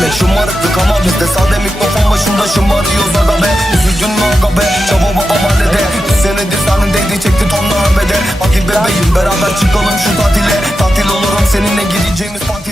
dokuz şımarıklık ama bizde sade mikrofon başında şımarıyoruz aga be. Üzüldün mü aga be? Çabuk baba mahallede. Bir senedir sahnindeydi çekti tonla arbede Hadi bebeğim beraber çıkalım şu tatile. Tatil olurum seninle gideceğimiz partide